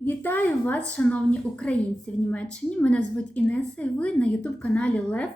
Вітаю вас, шановні українці в Німеччині. Мене звуть Інеса, і ви на ютуб-каналі Лев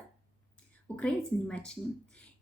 Українці в Німеччині.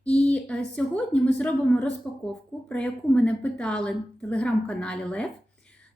І е, сьогодні ми зробимо розпаковку, про яку мене питали в телеграм-каналі Лев,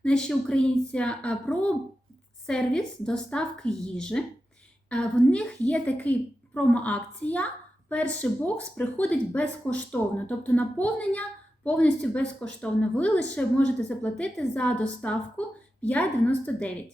наші українці, е, про сервіс доставки їжі. Е, В них є такий промо-акція. Перший бокс приходить безкоштовно, тобто наповнення повністю безкоштовно. Ви лише можете заплатити за доставку 5,99.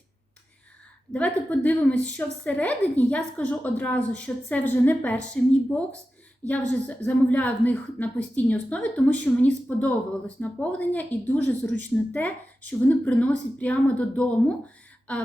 Давайте подивимось, що всередині. Я скажу одразу, що це вже не перший мій бокс. Я вже замовляю в них на постійній основі, тому що мені сподобалось наповнення і дуже зручно те, що вони приносять прямо додому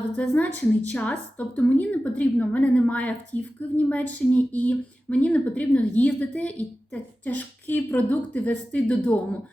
в зазначений час. Тобто мені не потрібно, в мене немає автівки в Німеччині, і мені не потрібно їздити і тяжкі продукти вести додому.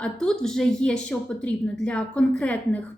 А тут вже є, що потрібно для конкретних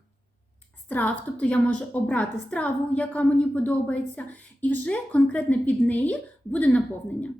страв, тобто я можу обрати страву, яка мені подобається, і вже конкретно під неї буде наповнення.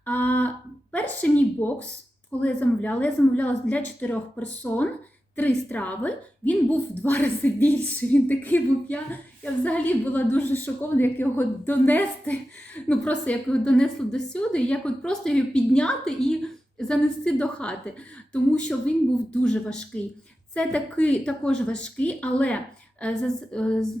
А, перший мій бокс, коли я замовляла, я замовляла для чотирьох персон. Три страви, він був в два рази більший. Він такий був. Я, я взагалі була дуже шокована, як його донести. Ну просто як його донесли до сюди, і як от просто його підняти і занести до хати, тому що він був дуже важкий. Це такий також важкий, але е, е, з-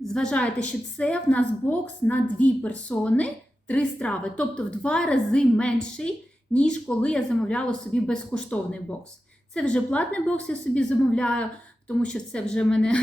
зважайте, що це в нас бокс на дві персони, три страви, тобто в два рази менший, ніж коли я замовляла собі безкоштовний бокс. Це вже платний бокс, я собі замовляю, тому що це вже в мене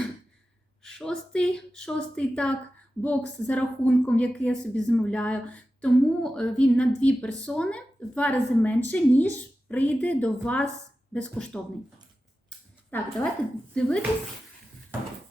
шостий, шостий так, бокс за рахунком, який я собі замовляю. Тому е, він на дві персони в два рази менше, ніж прийде до вас безкоштовний. Так, давайте дивитись,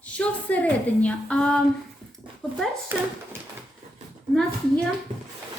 що всередині. А, по-перше, у нас є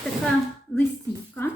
така листівка.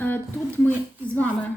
Е, Тут ми з вами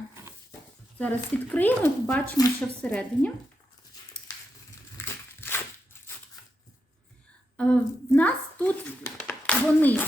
зараз відкриємо побачимо, що всередині. Е, В нас тут вони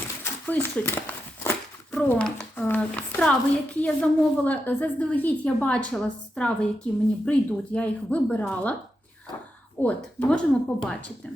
пишуть про е, страви, які я замовила. Заздалегідь я бачила страви, які мені прийдуть, я їх вибирала. От, можемо побачити.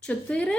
Чотири.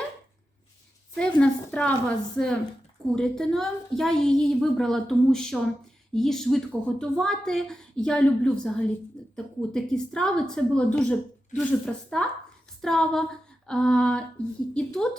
Це в нас страва з курятиною. Я її вибрала, тому що її швидко готувати. Я люблю взагалі таку, такі страви. Це була дуже, дуже проста страва. А, і, і тут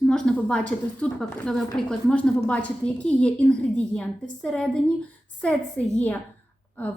можна побачити, тут, наприклад, можна побачити, які є інгредієнти всередині. Все це є е,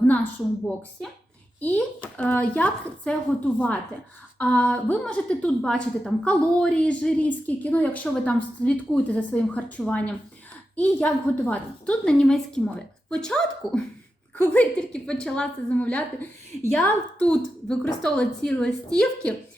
в нашому боксі. І е, як це готувати? А ви можете тут бачити там калорії, жирів, скільки, ну, якщо ви там слідкуєте за своїм харчуванням. І як готувати? Тут на німецькій мові. Спочатку, коли тільки почала це замовляти, я тут використовувала ці листівки,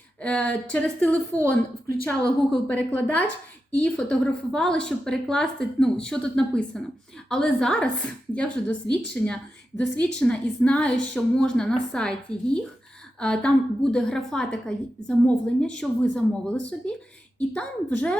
через телефон включала Google перекладач і фотографувала, щоб перекласти, ну, що тут написано. Але зараз я вже досвідчена, досвідчена і знаю, що можна на сайті їх. Там буде графа така замовлення, що ви замовили собі, і там вже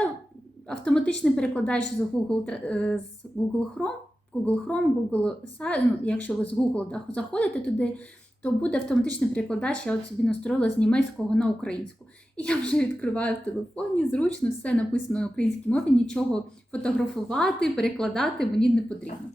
автоматичний перекладач з Google, е, з Google Chrome, Google Chrome, Google Site, ну, якщо ви з Google заходите туди, то буде автоматичний перекладач, я от собі настроїла з німецького на українську. І я вже відкриваю в телефоні, зручно, все написано на українській мові, нічого фотографувати, перекладати мені не потрібно.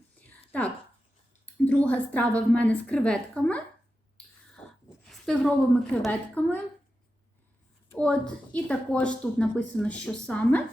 Так, друга страва в мене з креветками, з тигровими креветками. От, і також тут написано, що саме.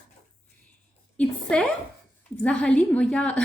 І це взагалі моя,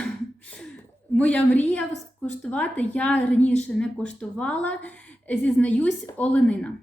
моя мрія скуштувати. Я раніше не коштувала, зізнаюсь, оленина.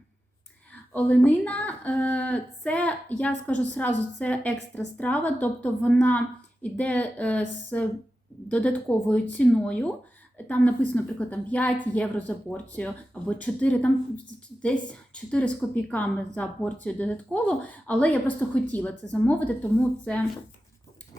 Оленина е, це, я скажу зразу, це екстра страва, тобто вона йде е, з додатковою ціною. Там написано, наприклад, там 5 євро за порцію, або 4, там десь 4 з копійками за порцію додатково, але я просто хотіла це замовити, тому це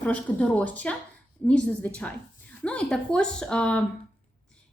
трошки дорожче, ніж зазвичай. Ну і також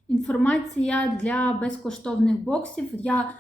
інформація для безкоштовних боксів. Я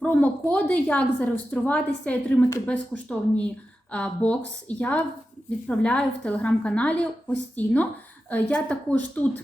промокоди, як зареєструватися і отримати безкоштовний а, бокс. Я відправляю в телеграм-каналі постійно. Е, Я також тут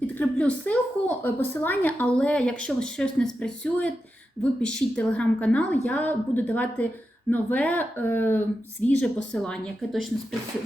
підкріплю ссылку, е, посилання, але якщо щось не спрацює, ви пишіть телеграм-канал, я буду давати нове е, свіже посилання, яке точно спрацює.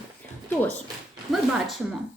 Тож, ми бачимо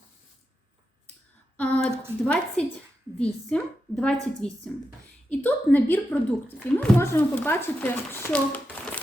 28, 28. І тут набір продуктів. І ми можемо побачити, що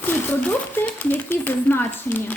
ці продукти, які зазначені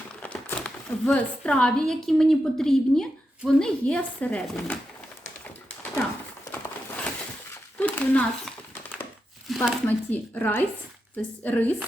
в страві, які мені потрібні, вони є всередині. Так, тут у нас басматі райс, тобто рис.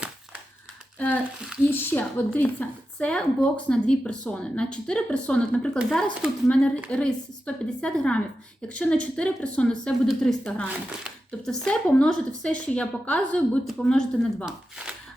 Е, і ще, от дивіться, це бокс на дві персони. На 4 персони, от, наприклад, зараз тут в мене рис 150 грамів. Якщо на 4 персони, це буде 300 грамів. Тобто все помножити, все, що я показую, будете помножити на 2.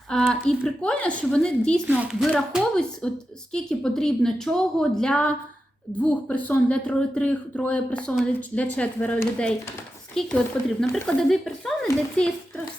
А, і прикольно, що вони дійсно вираховують, от, скільки потрібно чого для двох персон, для троє, троє персон, для- для четверо людей. Скільки от потрібно? Наприклад, для дві персони для цієї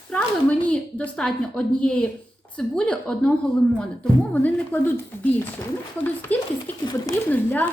страви мені достатньо однієї цибулі, одного лимона. Тому вони не кладуть більше. Вони кладуть стільки, скільки потрібно для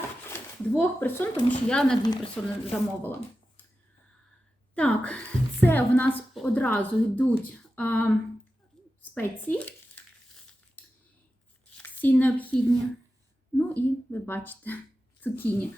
двох персон, тому що я на дві персони замовила. Так, це в нас одразу йдуть а, спеції. Всі необхідні. Ну і ви бачите, цукіні.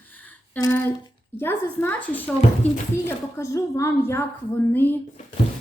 Е, я зазначу, що в кінці я покажу вам, як вони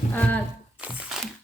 е,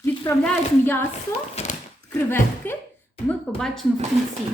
відправляють м'ясо, креветки. Ми побачимо в кінці.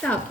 Так,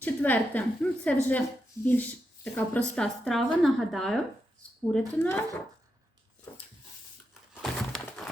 четверте. Ну, це вже більш така проста страва, нагадаю, з курятиною.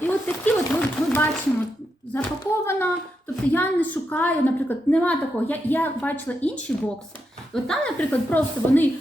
І от такі от ми, бачимо запаковано. Тобто я не шукаю, наприклад, нема такого. Я, я бачила інші бокси. От там, наприклад, просто вони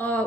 е,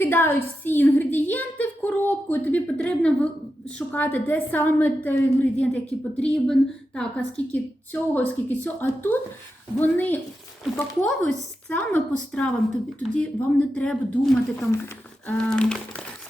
кидають всі інгредієнти в коробку, і тобі потрібно шукати, де саме той інгредієнт, який потрібен, так, а скільки цього, скільки цього. А тут вони упаковують саме по стравам. Тобі тоді вам не треба думати там. Е,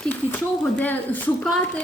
скільки чого, де шукати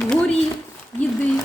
вгорі їди.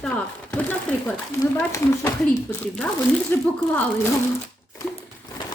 Так, от, наприклад, ми бачимо, що хліб потрібен, да? вони вже поклали його.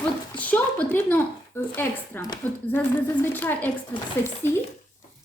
От що потрібно екстра? От зазвичай екстра це сіль,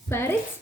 перець,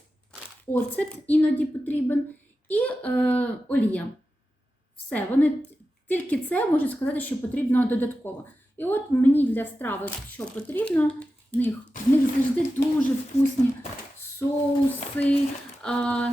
оцет іноді потрібен і е, олія. Все, вони тільки це можуть сказати, що потрібно додатково. І от мені для страви, що потрібно, в них, в них завжди дуже вкусні соуси, а,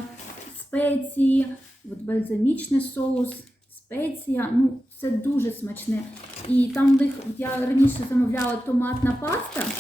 спеції, от бальзамічний соус, спеція. Ну, це дуже смачне. І там в них, я раніше замовляла томатна паста.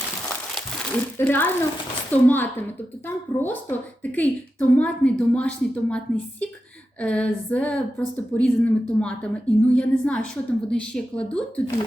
Реально з томатами. Тобто там просто такий томатний домашній томатний сік е, з просто порізаними томатами. І ну я не знаю, що там вони ще кладуть туди.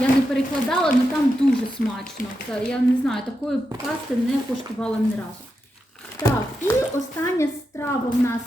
Я не перекладала, але там дуже смачно. Я не знаю, такої пасти не коштувала ні разу. Так, і остання страва в нас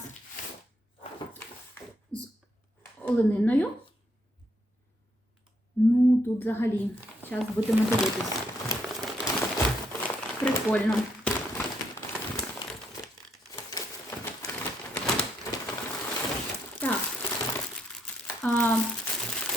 олениною. Ну, тут взагалі, зараз будемо дивитись. Прикольно. Так. А,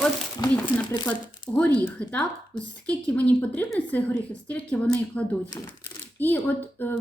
от дивіться, наприклад, горіхи, так? Ось скільки мені потрібно цих горіхів, стільки вони і кладуть їх. І от е,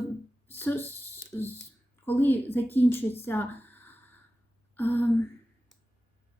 коли закінчується е,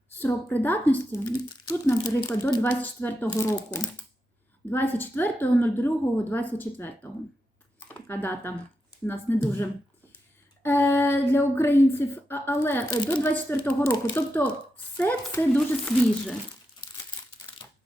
срок придатності, тут, наприклад, до 24-го року. 24.02.24. Така дата у нас не дуже е, для українців, але до 24-го року. Тобто все це дуже свіже.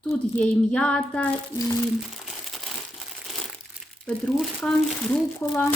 Тут є і м'ята, і петрушка, рукола,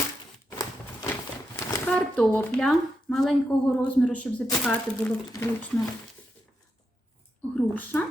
картопля маленького розміру, щоб запікати було зручно, груша,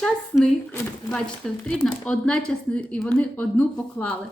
часник. Бачите, потрібно одна часник, і вони одну поклали.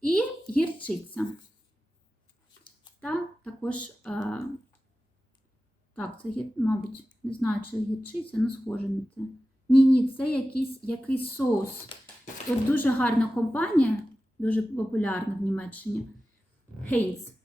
І гірчиця. Та також, е, так, це, мабуть, не знаю, чи гірчиця, але схоже на це. Ні, ні, це якийсь, якийсь соус. От дуже гарна компанія, дуже популярна в Німеччині. Heinz.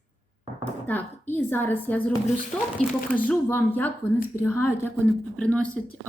Так, і зараз я зроблю стоп і покажу вам, як вони зберігають, як вони приносять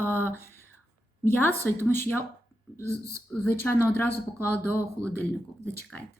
м'ясо, тому що я, звичайно, одразу поклала до холодильнику. Зачекайте.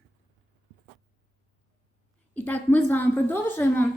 І так, ми з вами продовжуємо.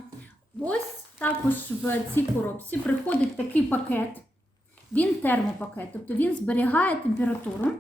Ось також в цій коробці приходить такий пакет. Він термопакет, тобто він зберігає температуру.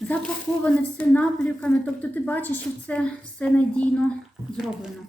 Запаковане все наплівками, тобто ти бачиш, що це все надійно зроблено.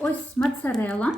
Ось моцарела,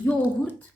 йогурт.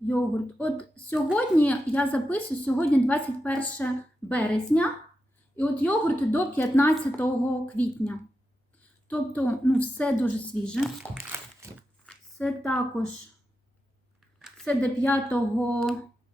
Йогурт. От сьогодні я записую, сьогодні 21 березня, і от йогурт до 15 квітня. Тобто, ну, все дуже свіже. Це також це до 5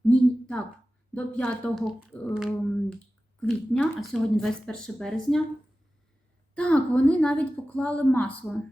ні, так, до 5 ем, квітня, а сьогодні 21 березня. Так, вони навіть поклали масло.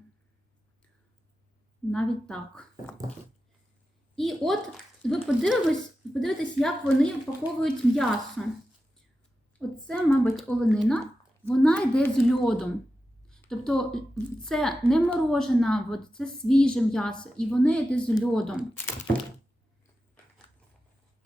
Навіть так. І от ви подивитесь, подивитесь, як вони упаковують м'ясо. Оце, мабуть, оленина. Вона йде з льодом. Тобто це не морожена, це свіже м'ясо, і воно йде з льодом.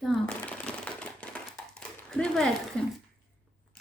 Так. Креветки.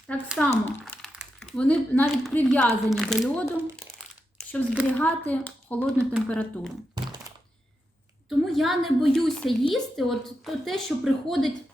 Так само. Вони навіть прив'язані до льоду, щоб зберігати холодну температуру. Тому я не боюся їсти от те, що приходить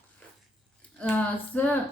е, з,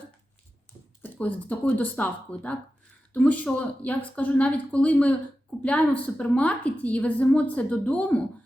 такою, з такою доставкою. Так? Тому що, як скажу, навіть коли ми купляємо в супермаркеті і веземо це додому,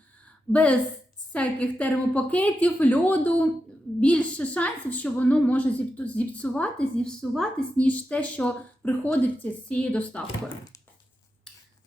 без всяких термопакетів, льоду, більше шансів, що воно може зіпсувати, зіпсуватись, ніж те, що приходить з цією доставкою.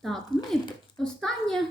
Так, ну і останнє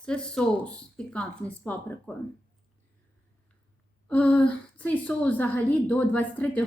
це соус пікантний з паприкою. Е, Цей соус взагалі до 23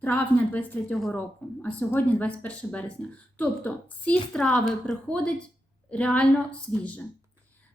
травня 23 року, а сьогодні 21 березня. Тобто всі страви приходять реально свіже.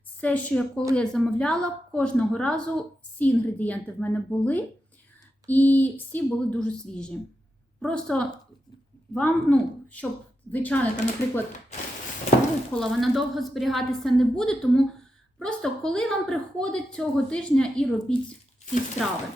Все, що я коли я замовляла, кожного разу всі інгредієнти в мене були, і всі були дуже свіжі. Просто вам, ну, щоб, звичайно, там, наприклад, рукола, вона довго зберігатися не буде, тому просто коли вам приходить цього тижня і робіть ці страви.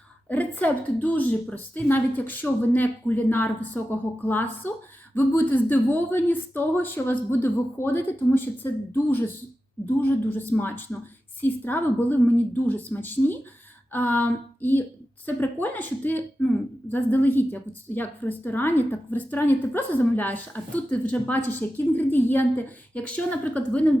Рецепт дуже простий, навіть якщо ви не кулінар високого класу, ви будете здивовані з того, що у вас буде виходити, тому що це дуже дуже дуже смачно. Ці страви були мені дуже смачні. А, і це прикольно, що ти ну, заздалегідь, як, як в ресторані, так в ресторані ти просто замовляєш, а тут ти вже бачиш, які інгредієнти. Якщо, наприклад, ви не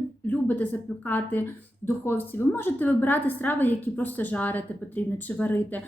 любите запікати в духовці, ви можете вибирати страви, які просто жарити потрібно чи варити.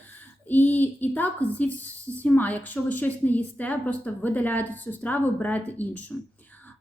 І, і так зі всіма, якщо ви щось не їсте, просто видаляєте цю страву, обираєте іншу.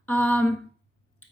А,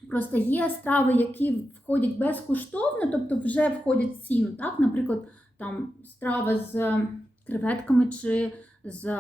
Просто є страви, які входять безкоштовно, тобто вже входять в ціну. Так? Наприклад, там страва з креветками чи з,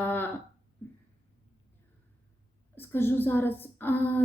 скажу зараз,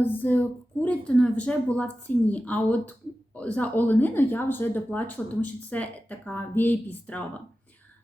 з курятиною вже була в ціні. А от за оленину я вже доплачувала, тому що це така VIP страва.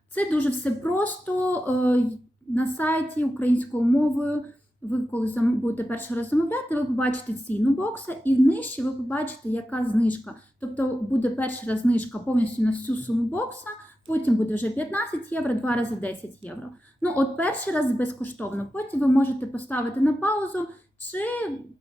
Це дуже все просто е, на сайті українською мовою. Ви, коли будете перший раз замовляти, ви побачите ціну бокса, і нижче ви побачите, яка знижка. Тобто буде перший раз знижка повністю на всю суму бокса, потім буде вже 15 євро, два рази 10 євро. Ну, от перший раз безкоштовно, потім ви можете поставити на паузу, чи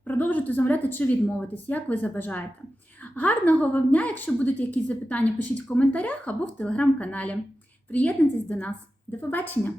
продовжити замовляти, чи відмовитись, як ви забажаєте. Гарного вам дня! Якщо будуть якісь запитання, пишіть в коментарях або в телеграм-каналі. Приєднуйтесь до нас. До побачення!